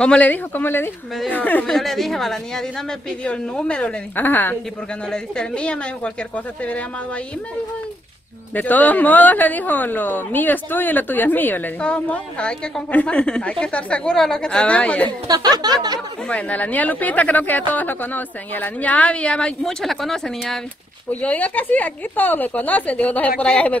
¿Cómo le dijo? ¿Cómo le dijo? Me dijo, como yo le dije, la niña Dina me pidió el número, le dije. Ajá. ¿Y por qué no le diste el mío? Me dijo, cualquier cosa te hubiera llamado ahí, me dijo. De todos modos le dijo, lo mío es tuyo y lo tuyo es mío, le dijo. ¿Cómo? Hay que conformar, hay que estar seguro de lo que Ah, tenemos. vaya. Bueno, a la niña Lupita creo que ya todos lo conocen. Y a la niña Avi, ya muchos la conocen, niña Avi. Pues yo digo que sí, aquí todos me conocen. Digo, no sé por allá si me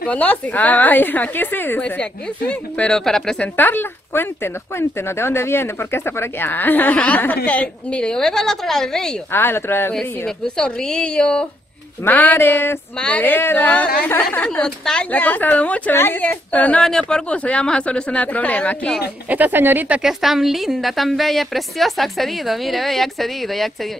conocen. Ah, vaya, aquí sí, dice. Pues sí, aquí sí. Pero para presentarla, cuéntenos, cuéntenos, ¿de dónde viene? ¿Por qué está por aquí? Ah, Ah, porque, mire, yo vengo al otro lado del río. ah el otro lado del Pues sí, río. me cruzo río, Mares, mares, veredas. montañas. Le ha costado mucho venir, pero no ha venido por gusto, ya vamos a solucionar el problema. Aquí, esta señorita que es tan linda, tan bella, preciosa, ha accedido, mire, ve, ya ha accedido, ya accedido,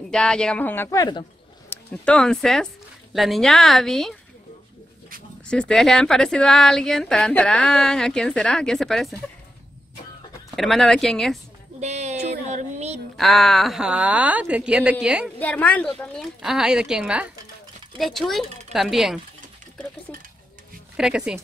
ya llegamos a un acuerdo. Entonces, la niña Abby, si ustedes le han parecido a alguien, tarán, tarán, ¿a quién será? ¿A quién se parece? ¿Hermana de quién es? De Normit. Ajá, ¿de quién, de quién? De Armando también. Ajá, ¿y de quién más? De Chuy. También, Creo que sí. ¿cree que sí?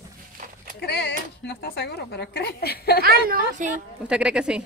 Cree, no está seguro, pero cree. Ah, no, sí. ¿Usted cree que sí?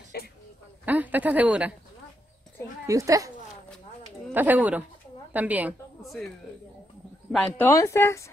Ah, ¿usted está segura? Sí. ¿Y usted? ¿Está seguro? También. Sí. Va, entonces,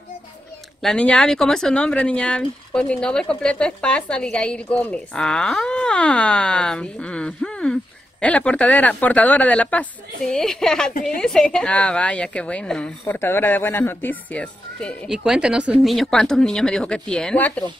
la niña Abby, ¿cómo es su nombre, niña Abby? Pues mi nombre completo es Paz Abigail Gómez. Ah, ujú. Es la portadera, portadora de la paz. Sí, así dice. Ah, vaya, qué bueno. Portadora de buenas noticias. Sí. Y cuéntenos sus niños, ¿cuántos niños me dijo que tiene? Cuatro.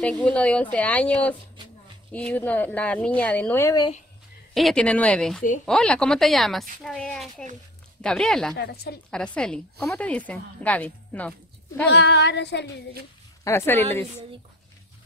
Tengo uno de 11 años y uno, la niña de 9. Ella tiene nueve. Sí. Hola, ¿cómo te llamas? La voy a hacer. Gabriela. Araceli. Araceli. ¿Cómo te dicen? Gaby. No. No, Gaby. Araceli le digo. Araceli le dice. le digo.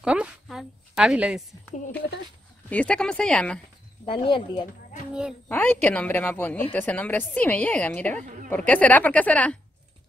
¿Cómo? Ay, Abby le dice. ¿Y usted cómo se llama? Daniel, dígale. Daniel. Ay, qué nombre más bonito. Ese nombre sí me llega, mire. ¿Por qué será? ¿Por qué será?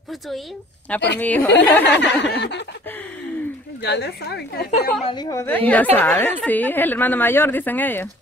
Por tu hijo. Ah, por mi hijo. Ya le saben que se llama el hijo de ella. ya saben, sí. El hermano mayor, dicen ellos.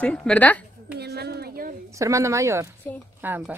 Sí, ¿verdad? Mi hermano mayor. Su hermano mayor. Sí. Ah, va.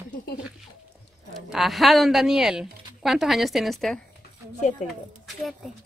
Ajá, don Daniel. ¿Cuántos años tiene usted? Siete.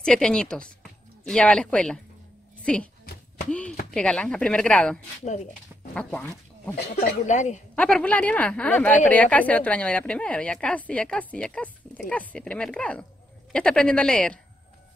Siete añitos. ¿Y ya va a la escuela? Sí. Qué galán, a primer grado. No diga. ¿A cuál? Vocabulario. Ah, parvularia más. Ah, va, año pero ya casi el primero. otro año va a ir a primero. Ya casi, ya casi, ya casi, ya casi, primer grado. Ya está aprendiendo a leer.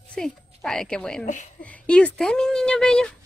Sí. Ay, qué bueno. ¿Y usted, mi niño bello?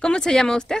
¿Cómo se llama usted?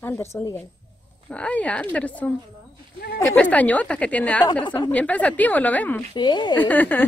Anderson, dígale. Ay, Anderson. Qué pestañotas que tiene Anderson. Bien pensativo lo vemos. Sí.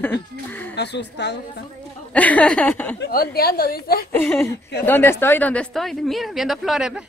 Asustado está. ¿Dónde ando? Dice. ¿Dónde estoy? ¿Dónde estoy? Mira, viendo flores, ve.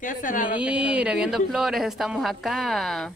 ¿Qué será Mire, viendo flores, estamos acá.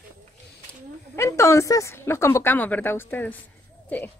Entonces, los convocamos, ¿verdad, ustedes? Sí.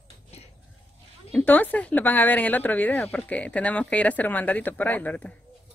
Entonces, los van a ver en el otro video, porque tenemos que ir a hacer un mandadito por ahí, ¿verdad?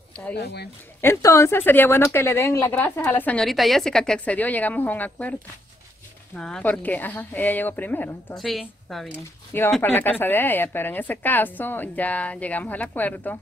Está bien. Entonces, sería bueno que le den las gracias a la señorita Jessica que accedió, llegamos a un acuerdo. Ah, Porque, ajá, ella llegó primero, entonces Sí, está bien. íbamos para la casa de ella, pero en ese caso ya llegamos al acuerdo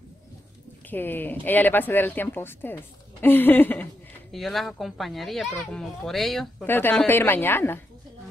que ella le va a ceder el tiempo a ustedes. Y yo las acompañaría, pero como por ellos. por Pero tenemos que el ir mañana,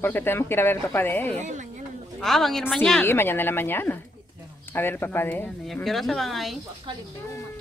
porque tenemos que ir a ver al papá de ella. Ah, van a ir mañana. Sí, mañana en la mañana. A ver el papá de Mañana. ¿Y ella. a qué hora se van ahí?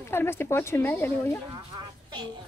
Tal vez tipo ocho y media, digo yo.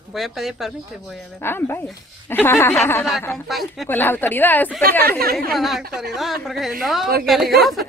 Voy a pedir permiso y voy a ver. Ah, vaya. La. Con las autoridades superiores. Sí, con las autoridades, porque si no, Porque- peligroso.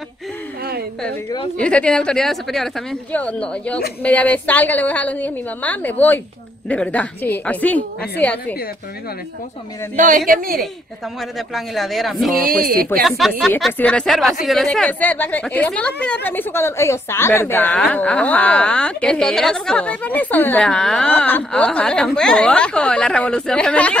Ay, no. Peligroso. ¿Y usted tiene autoridades superiores también? Yo no, yo media vez salga, le voy a dejar a los niños a mi mamá, me voy. De verdad. Sí. ¿Así? Así, no le así. pide permiso al esposo, miren. No, es que mire. Esta mujer es de plan heladera. No, mire. pues sí, es pues que sí, pues así. sí, es que así debe ser, va, así Así debe tiene ser. que ser, va, ¿Va que ellos sí? no nos piden permiso cuando ellos salen, ¿Verdad? No. Ajá, ¿qué Entonces es eso? vamos a pedir permiso, No, tampoco, ajá. La revolución femenina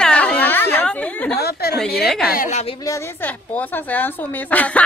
Ah. No, pero Me llega. la Biblia dice, esposas sean sumisas a su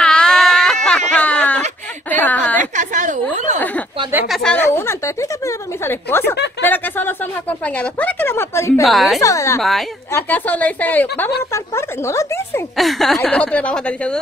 Ah, Pero cuando es casado uno, cuando es casado uno, entonces tiene que pedir permiso al esposo, pero que solo somos acompañados. ¿Para qué le vamos a pedir permiso, verdad? vaya. ¿Acaso le dicen ellos, vamos a tal parte? No lo dicen. Ahí nosotros le vamos a estar diciendo,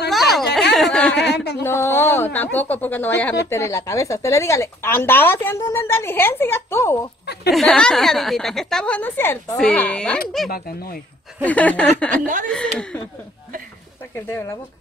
no. No, tampoco porque no vayas a meterle en la cabeza. Usted le dígale, andaba haciendo una inteligencia y ya estuvo. ¿Verdad, Dianita? Que estamos en lo cierto. Sí. Ah, ¿va? Vaca, no, hija. No, dice. Saque el dedo de la boca.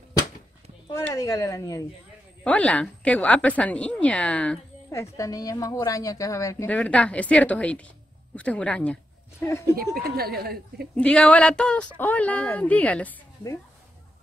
Ahora dígale a la niña. Hola, qué guapa esa niña. Esta niña es más huraña que saber qué. De verdad, es cierto, Heidi. Usted es huraña. Diga hola a todos. Hola, dígales. Diga.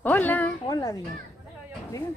Hola. Hola, diga. Diga.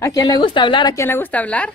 ¿A quién le gusta hablar? ¿A quién le gusta hablar?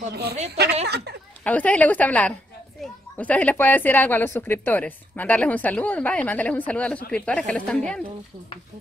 Por gorrito, ¿eh? ¿A usted le gusta hablar? Sí. ¿Usted sí le puede decir algo a los suscriptores? Mandarles un saludo, vaya, mandarles un saludo a los suscriptores que lo están viendo.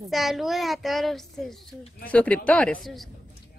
Saludos a todos los sus- Suscriptores. sus-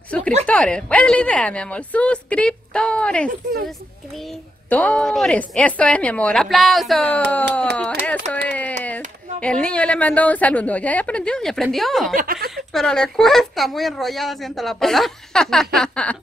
Suscriptores. Buena la idea, mi amor. Suscriptores. suscriptores. Tores. Eso es, mi amor. ¡Aplausos! Eso es. El niño le mandó un saludo. Ya, ya aprendió, ya aprendió. Pero le cuesta, muy enrollada siente la palabra.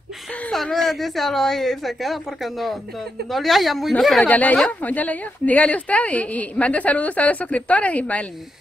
Saludos, dice a y se queda porque no, no, no le haya muy No, bien. pero ya leyó, ya leyó. Dígale usted y, y mande saludos a los suscriptores y va el-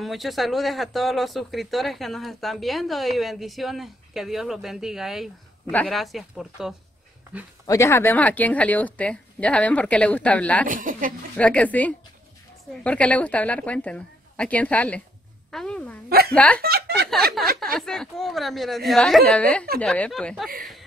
muchos saludos a todos los suscriptores que nos están viendo y bendiciones. Que Dios los bendiga a ellos. Y gracias por todo. O ya sabemos a quién salió usted. Ya saben por qué le gusta hablar. ¿Verdad que sí? Sí. ¿Por qué le gusta hablar? Cuéntenos. ¿A quién sale? A mi mamá. ¿Va? Se cubre, miren. ya. Ya ve, ya ve, pues.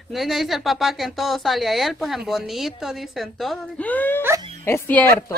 No, y no dice el papá que en todo sale a él, pues en bonito, dicen todo. dice. Es cierto.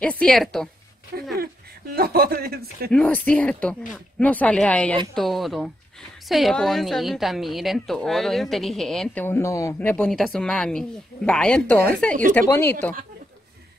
Es cierto. No, dice. No es cierto. No sale a ella en todo. Es dice, bonita, miren todo, inteligente. o no, no es bonita su mami. Vaya entonces, y usted es bonito.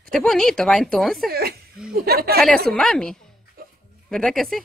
Usted es bonito, va entonces. Sale a su mami. ¿Verdad que sí?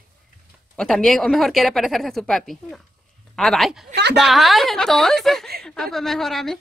O también, o mejor quiere parecerse a su papi. Ah, vaya. Vaya entonces. Ah, pues mejor a mí.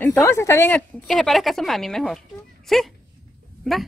Entonces está bien que se parezca a su mami mejor. ¿Sí? Va.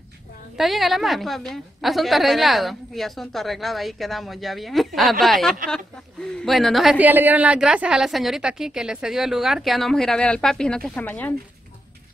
Está bien a la mami. Pues bien. Asunto arreglado. Y asunto arreglado, ahí quedamos ya bien. Ah, vaya. Bueno, no sé si ya le dieron las gracias a la señorita aquí que le cedió el lugar, que ya no vamos a ir a ver al papi, sino que hasta mañana.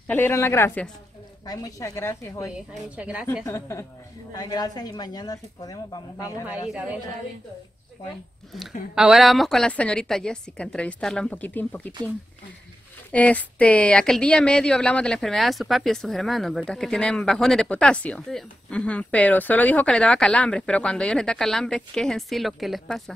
Ya le dieron las gracias. Ay, muchas gracias hoy. Sí, ay, muchas gracias. Ay, gracias y mañana si podemos vamos, Vamos a ir a ver. Bueno. Ahora vamos con la señorita Jessica, a entrevistarla un poquitín, poquitín. Este, aquel día medio hablamos de la enfermedad de su papi y de sus hermanos, ¿verdad? Que tienen bajones de potasio. Ujú, Pero solo dijo que le daba calambres, pero cuando ellos les da calambres, ¿qué es en sí lo que les pasa?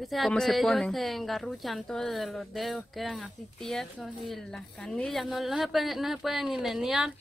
O sea, ¿Cómo que se ellos ponen? se engarruchan todos de los dedos, quedan así tiesos y las canillas no, no, se, pueden, no se pueden ni menear.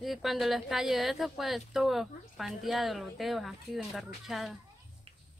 Y cuando les cae eso, pues todo pandeado los dedos, así engarruchados.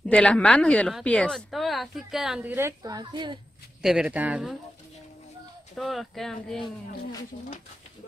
De las manos y de los pies. Todos, todos así quedan directos, así. De verdad. Todos quedan bien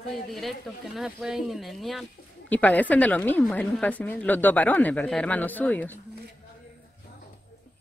sí, directos, que no se pueden ni menear. Y padecen de lo mismo, es el. Los dos varones, ¿verdad? Hermanos suyos.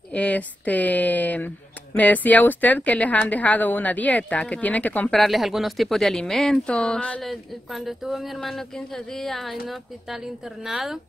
Este, me decía usted que les han dejado una dieta, que tienen que comprarles algunos tipos de alimentos. Ajá, cuando estuvo mi hermano 15 días en un hospital internado,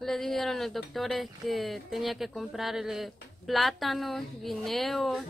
le dijeron los doctores que tenía que comprarle plátanos, guineos,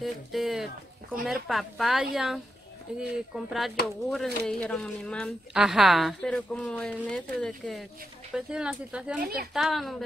este, comer papaya y comprar yogur, le dijeron a mi mamá. Ajá. Pero como en eso de que, pues en la situación en que estaban,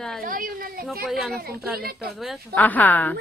no podíamos comprarles todo eso. Ajá.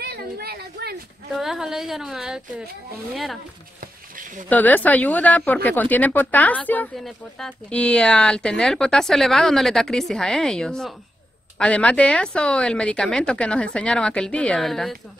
Todo eso le dijeron a él que comiera. Todo eso ayuda porque contiene Ah, potasio contiene potasio. y al tener el potasio elevado no les da crisis a ellos. No. Además de eso, el medicamento que nos enseñaron aquel día, Ajá, ¿verdad? Eso.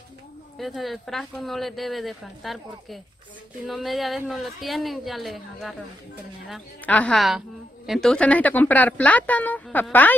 Eso, el frasco no les debe de faltar porque si no media vez no lo tienen ya les agarra la enfermedad. Ajá. Entonces usted necesita comprar plátano, papaya,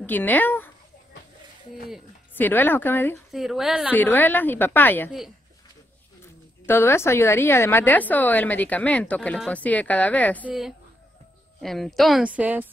Guineo sí, ciruelas o qué me dijo. ciruela. ajá. Ciruelas y papaya. Sí, Todo eso ayudaría. Además de eso, el medicamento que les consigue cada vez. sí. Entonces,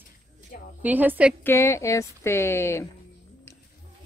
fíjese que este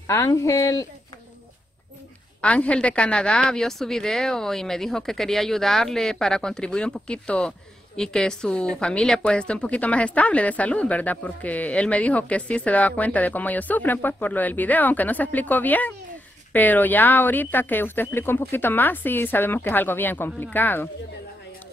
Ángel Ángel de Canadá vio su video y me dijo que quería ayudarle para contribuir un poquito y que su familia pues esté un poquito más estable de salud, ¿verdad? Porque él me dijo que sí se daba cuenta de cómo ellos sufren pues por lo del video, aunque no se explicó bien, pero ya ahorita que usted explicó un poquito más sí sabemos que es algo bien complicado.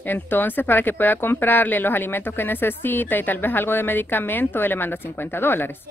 Entonces, para que pueda comprarle los alimentos que necesita y tal vez algo de medicamento, él le manda 50 dólares.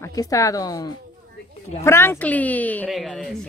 Aquí está don Franklin.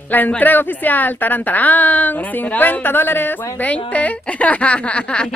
La entrega oficial, tarán, tarán, Tarán, 50 tarán, dólares, 50.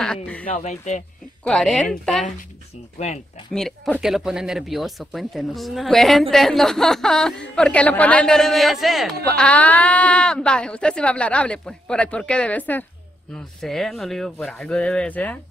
20. no, 20. 40. 50. Mire, ¿por qué lo pone nervioso? Cuéntenos. Cuéntenos. ¿Por qué lo pone Por algo debe nervioso? ser. Ah, va, usted sí va a hablar, hable pues. ¿Por, por qué debe ser? No sé, no lo digo por algo debe ser.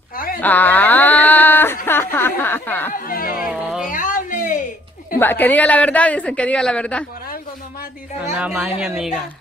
Ah. ¡Que hable! Va, que diga la verdad, dicen que diga la verdad. Por algo nomás dice. No, nada más mi amiga.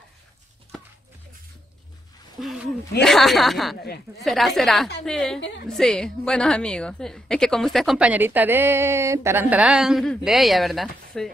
¿Será, será? Sí, Sí, buenos amigos. Es que como usted es compañerita de Tarán Tarán, de ella, ¿verdad? Sí.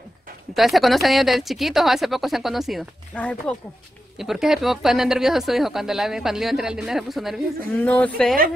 Entonces, ¿se conocen ellos desde chiquitos o hace poco se han conocido? Hace poco. ¿Y por qué se pone nervioso su hijo cuando, la cuando le iba a entrar el dinero? Se puso nervioso. No sé.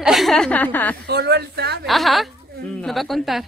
Solo él sabe. Ajá, No. nos va a contar.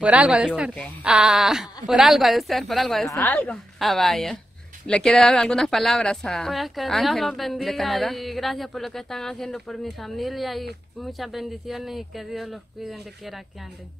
Por algo ha de ser. Ah, por algo ha de ser, por algo ha de ser. Algo. Ah, vaya. ¿Le quiere dar algunas palabras a pues que Dios los bendiga y gracias por lo que están haciendo por mi familia y muchas bendiciones y que Dios los cuide donde quiera que anden.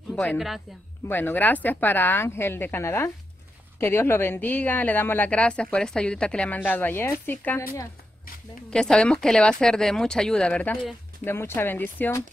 Muchas Bueno. gracias. Bueno, gracias para Ángel de Canadá. Que Dios lo bendiga. Le damos las gracias por esta ayudita que le ha mandado a Jessica. Que sabemos que le va a ser de mucha ayuda, ¿verdad? Sí. De mucha bendición.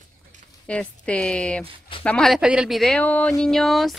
Este, vamos a despedir el video, niños.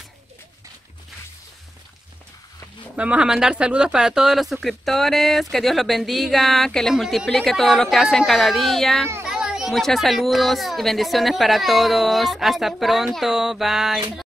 Vamos a mandar saludos para todos los suscriptores. Que Dios los bendiga, que les multiplique todo lo que hacen cada día. Muchos saludos y bendiciones para todos. Hasta pronto. Bye.